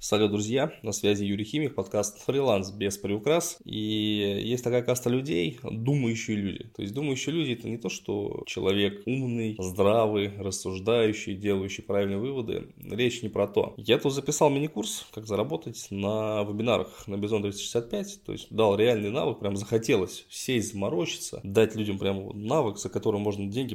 Салют, друзья! На связи Юрий Химик, подкаст «Фриланс без приукрас». И есть такая каста людей, думающие люди. То есть думающие люди – это не то, что человек умный, здравый, рассуждающий, делающий правильные выводы. Речь не про то. Я тут записал мини-курс «Как заработать» на вебинарах на Бизон 365. То есть дал реальный навык, прям захотелось сесть, заморочиться, дать людям прям навык, за который можно деньги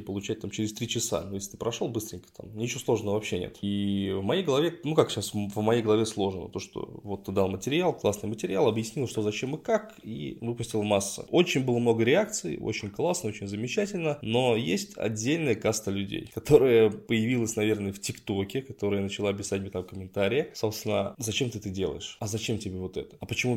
получать там через 3 часа. Но если ты прошел быстренько, там ничего сложного вообще нет. И в моей голове, ну как сейчас в моей голове сложно. То, что вот ты дал материал, классный материал, объяснил, что зачем и как, и выпустил масса. Очень было много реакций, очень классно, очень замечательно, но есть отдельная каста людей, которая появилась, наверное, в ТикТоке, которая начала писать мне там комментарии. Собственно, зачем ты это делаешь? А зачем тебе вот это? А почему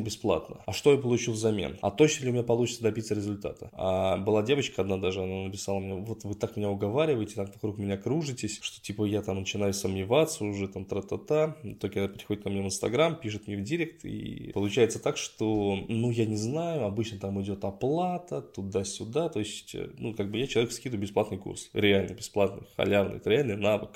бесплатно? А что я получил взамен? А точно ли у меня получится добиться результата? А была девочка одна даже, она написала мне, вот вы так меня уговариваете, так вокруг меня кружитесь, что типа я там начинаю сомневаться уже, там тра-та-та. Только приходит ко мне в Инстаграм, пишет мне в Директ, и получается так, что, ну, я не знаю, обычно там идет оплата, туда-сюда, то есть, э, ну, как бы я человек скидываю бесплатный курс, реально бесплатный, халявный, это реальный навык,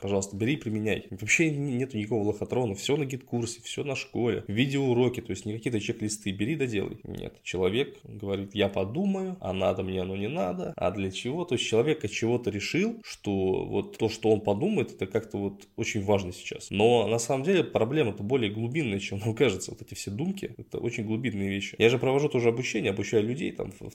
пожалуйста, бери применяй. Вообще нету никакого лохотрона, все на гид-курсе, все на школе, видеоуроки, то есть не какие-то чек-листы, бери да делай. Нет, человек говорит, я подумаю, а надо мне оно не надо, а для чего? То есть человек от чего-то решил, что вот то, что он подумает, это как-то вот очень важно сейчас. Но на самом деле проблема-то более глубинные, чем нам кажется. Вот эти все думки, это очень глубинные вещи. Я же провожу тоже обучение, обучаю людей, там, в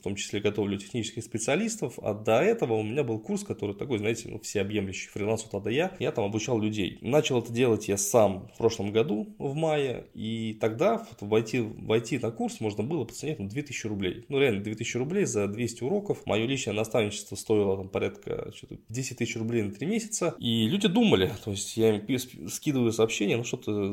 том числе готовлю технических специалистов, а до этого у меня был курс, который такой, знаете, ну, всеобъемлющий фриланс от А до Я. Я там обучал людей. Начал это делать я сам в прошлом году, в мае, и тогда вот, войти, войти на курс можно было по цене ну, 2000 рублей. Ну, реально, 2000 рублей за 200 уроков. Мое личное наставничество стоило там порядка 10 тысяч рублей на 3 месяца. И люди думали, то есть я им скидываю сообщение, ну что ты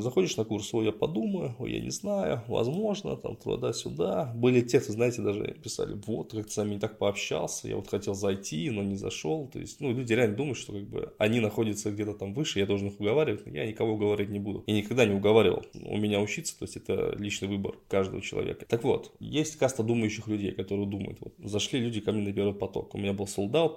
заходишь на курс, ой, я подумаю, ой, я не знаю, возможно, там туда-сюда. Были тексты, знаете, даже писали, вот, как-то с вами не так пообщался, я вот хотел зайти, но не зашел. То есть, ну, люди реально думают, что как бы они находятся где-то там выше, я должен их уговаривать, я никого уговаривать не буду. И никогда не уговаривал. У меня учиться, то есть это личный выбор каждого человека. Так вот, есть каста думающих людей, которые думают, вот, зашли люди ко мне на первый поток, у меня был солдат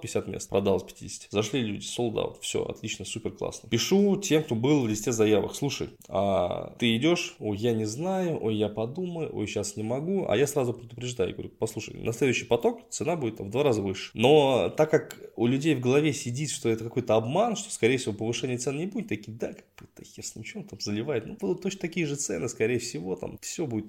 50 мест, продал с 50. Зашли люди, солдат, все, отлично, супер классно. Пишу тем, кто был в листе заявок, слушай, а ты идешь, ой, я не знаю, ой, я подумаю, ой, сейчас не могу, а я сразу предупреждаю, говорю, послушай, на следующий поток цена будет в два раза выше. Но так как у людей в голове сидит, что это какой-то обман, что, скорее всего, повышения цен не будет, такие, да, как-то хер с ничем там заливает, ну, будут точно такие же цены, скорее всего, там все будет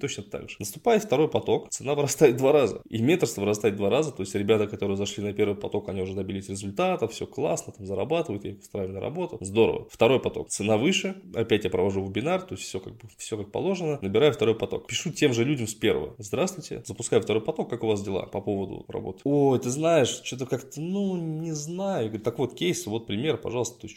точно так же. Наступает второй поток, цена вырастает два раза, и метрство вырастает два раза, то есть ребята, которые зашли на первый поток, они уже добились результата, все классно, там зарабатывают, я их устраиваю на работу, здорово. Второй поток, цена выше, опять я провожу вебинар, то есть все как бы, все как положено, набираю второй поток. Пишу тем же людям с первого. Здравствуйте, запускаю второй поток, как у вас дела по поводу работы? Ой, ты знаешь, что-то как-то, ну, не знаю. Говорю, так вот, кейс, вот пример, пожалуйста, то есть,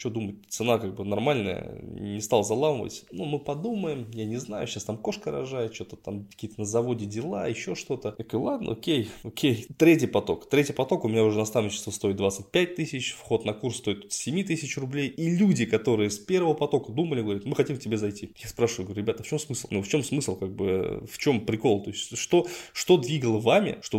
что думать, цена как бы нормальная, не стал заламывать. Ну, мы подумаем, я не знаю, сейчас там кошка рожает, что-то там какие-то на заводе дела, еще что-то. Я говорю, ладно, окей, окей. Третий поток. Третий поток у меня уже наставничество стоит 25 тысяч, вход на курс стоит 7 тысяч рублей. И люди, которые с первого потока думали, говорят, мы хотим к тебе зайти. Я спрашиваю, говорю, ребята, в чем смысл? Ну, в чем смысл, как бы, в чем прикол? То есть, что, что двигало вами, что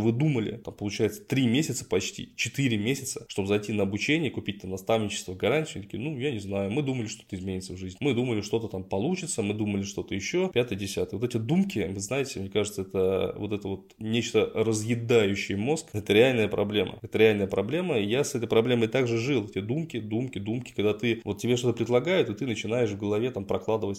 вы думали, там, получается, 3 месяца почти, 4 месяца, чтобы зайти на обучение, купить там наставничество, гарантию, такие, ну, я не знаю, мы думали, что-то изменится в жизни, мы думали, что-то там получится, мы думали, что-то еще, пятое, десятое. Вот эти думки, вы знаете, мне кажется, это вот это вот нечто разъедающее мозг, это реальная проблема, это реальная проблема, и я с этой проблемой также жил, эти думки, думки, думки, когда ты, вот тебе что-то предлагают, и ты начинаешь в голове там прокладывать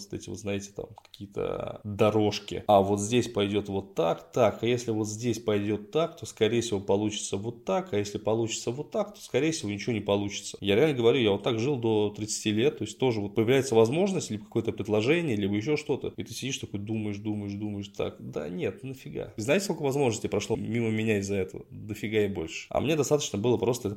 вот эти вот, знаете, там, какие-то дорожки. А вот здесь пойдет вот так, так. А если вот здесь пойдет так, то скорее всего получится вот так. А если получится вот так, то скорее всего ничего не получится. Я реально говорю, я вот так жил до 30 лет. То есть тоже вот появляется возможность, либо какое-то предложение, либо еще что-то. И ты сидишь такой, думаешь, думаешь, думаешь, так. Да нет, нафига. Знаете, сколько возможностей прошло мимо меня из-за этого? Дофига и больше. А мне достаточно было просто это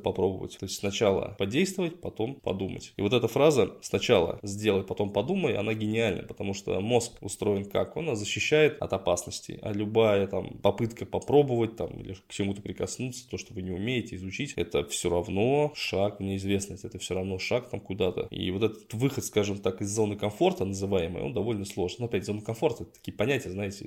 попробовать. То есть сначала подействовать, потом подумать. И вот эта фраза сначала сделай, потом подумай, она гениальна, потому что мозг устроен как? Он нас защищает от опасностей. А любая там попытка попробовать там или к чему-то прикоснуться, то, что вы не умеете изучить, это все равно шаг в неизвестность, это все равно шаг там куда-то. И вот этот выход, скажем так, из зоны комфорта называемой, он довольно сложный. Но опять, зона комфорта, это такие понятия, знаете,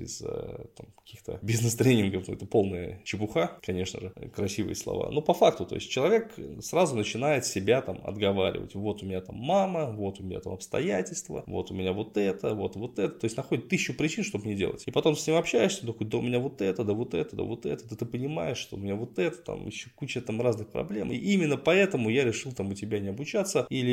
из э, там, каких-то бизнес-тренингов, ну, это полная чепуха, конечно же, красивые слова. Но по факту, то есть человек сразу начинает себя там отговаривать. Вот у меня там мама, вот у меня там обстоятельства, вот у меня вот это, вот вот это. То есть находит тысячу причин, чтобы не делать. И потом с ним общаешься, такой, да у меня вот это, да вот это, да вот это, да ты понимаешь, что у меня вот это, там еще куча там разных проблем. И именно поэтому я решил там у тебя не обучаться, или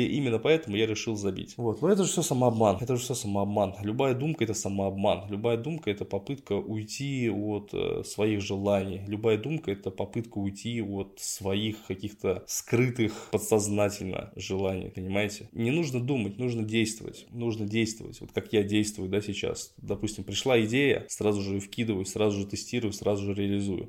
именно поэтому я решил забить. Вот, но это же все самообман, это же все самообман. Любая думка это самообман, любая думка это попытка уйти от э, своих желаний, любая думка это попытка уйти от своих каких-то скрытых подсознательно желаний, понимаете? Не нужно думать, нужно действовать, нужно действовать. Вот как я действую, да, сейчас. Допустим, пришла идея, сразу же вкидываю, сразу же тестирую, сразу же реализую.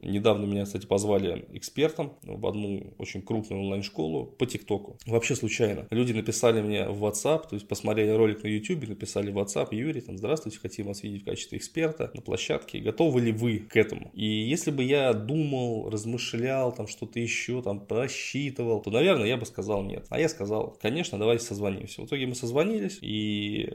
Недавно меня, кстати, позвали экспертом в одну очень крупную онлайн-школу по ТикТоку. Вообще случайно. Люди написали мне в WhatsApp, то есть посмотрели ролик на YouTube, написали в WhatsApp, Юрий, там, здравствуйте, хотим вас видеть в качестве эксперта на площадке. Готовы ли вы к этому? И если бы я думал, размышлял, там что-то еще, там просчитывал, то, наверное, я бы сказал нет. А я сказал, конечно, давайте созвонимся. В итоге мы созвонились, и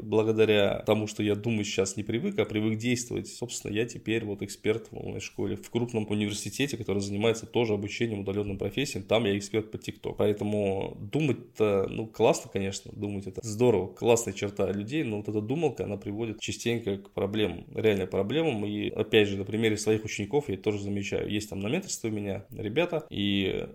благодаря тому, что я думаю сейчас не привык, а привык действовать, собственно, я теперь вот эксперт в онлайн-школе в крупном университете, который занимается тоже обучением удаленным профессиям. Там я эксперт по ТикТок. Поэтому думать-то, ну, классно, конечно, думать это здорово, классная черта людей, но вот эта думалка, она приводит частенько к проблемам, реально проблемам. И опять же, на примере своих учеников я тоже замечаю. Есть там на менторстве у меня ребята, и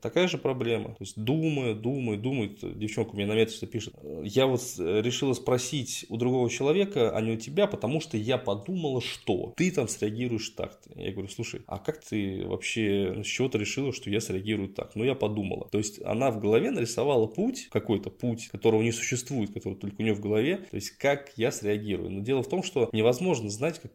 такая же проблема. То есть думаю, думаю, думает, девчонка у меня на менторстве пишет, я вот решила спросить у другого человека, а не у тебя, потому что я подумала, что ты там среагируешь так-то. Я говорю, слушай, а как ты вообще, с чего ты решила, что я среагирую так? Ну, я подумала. То есть она в голове нарисовала путь, какой-то путь, которого не существует, который только у нее в голове, то есть как я среагирую. Но дело в том, что невозможно знать, как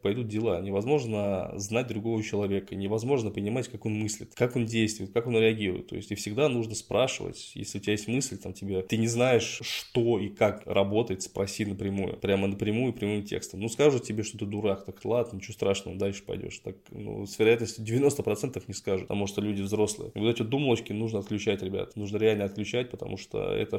пойдут дела, невозможно знать другого человека, невозможно понимать, как он мыслит, как он действует, как он реагирует. То есть и всегда нужно спрашивать, если у тебя есть мысль, там тебе, ты не знаешь, что и как работает, спроси напрямую, прямо напрямую, прямым текстом. Ну, скажут тебе, что ты дурак, так ладно, ничего страшного, дальше пойдешь. Так, ну, с вероятностью 90% не скажут, потому что люди взрослые. И вот эти думалочки нужно отключать, ребят. Нужно реально отключать, потому что это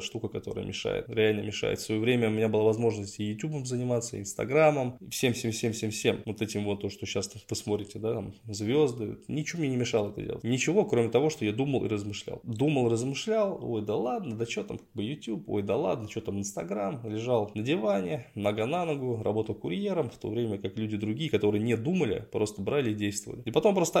штука, которая мешает. Реально мешает. В свое время у меня была возможность и YouTube заниматься, и Инстаграмом, всем, всем, всем, всем, всем. Вот этим вот то, что сейчас вы смотрите, да, там, звезды. Ничего мне не мешало это делать. Ничего, кроме того, что я думал и размышлял. Думал, размышлял, ой, да ладно, да что там, как бы YouTube, ой, да ладно, что там Инстаграм. Лежал на диване, нога на ногу, работал курьером, в то время как люди другие, которые не думали, просто брали и действовали. И потом просто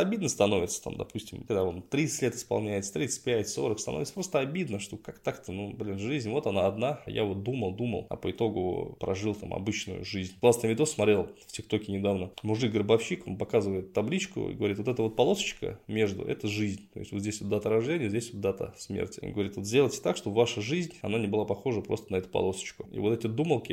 обидно становится, там, допустим, когда вам 30 лет исполняется, 35, 40, становится просто обидно, что как так-то, ну, блин, жизнь, вот она одна, а я вот думал, думал, а по итогу прожил там обычную жизнь. Классный видос смотрел в ТикТоке недавно. Мужик-гробовщик, он показывает табличку и говорит, вот эта вот полосочка между, это жизнь. То есть вот здесь вот дата рождения, здесь вот дата смерти. Он говорит, вот сделайте так, чтобы ваша жизнь, она не была похожа просто на эту полосочку. И вот эти думалки,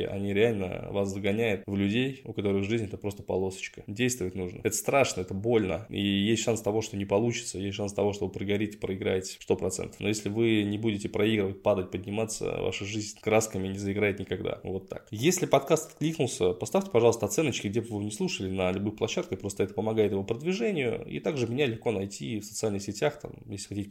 они реально вас загоняют в людей, у которых жизнь это просто полосочка. Действовать нужно. Это страшно, это больно. И есть шанс того, что не получится, есть шанс того, что вы прогорите, проиграете 100%. Но если вы не будете проигрывать, падать, подниматься, ваша жизнь красками не заиграет никогда. Вот так. Если подкаст откликнулся, поставьте, пожалуйста, оценочки, где бы вы не слушали, на любых площадках, просто это помогает его продвижению. И также меня легко найти в социальных сетях, там, если хотите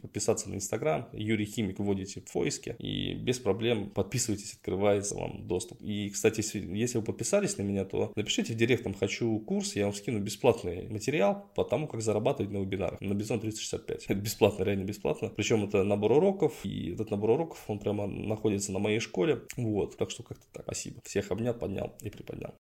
подписаться на Инстаграм, Юрий Химик вводите в поиске, и без проблем подписывайтесь, открывается вам доступ. И, кстати, если вы подписались на меня, то напишите в директ, там, хочу курс, я вам скину бесплатный материал по тому, как зарабатывать на вебинарах на Бизон 365. Это бесплатно, реально бесплатно. Причем это набор уроков, и этот набор уроков, он прямо находится на моей школе. Вот, так что как-то так. Спасибо. Всех обнял, поднял и приподнял.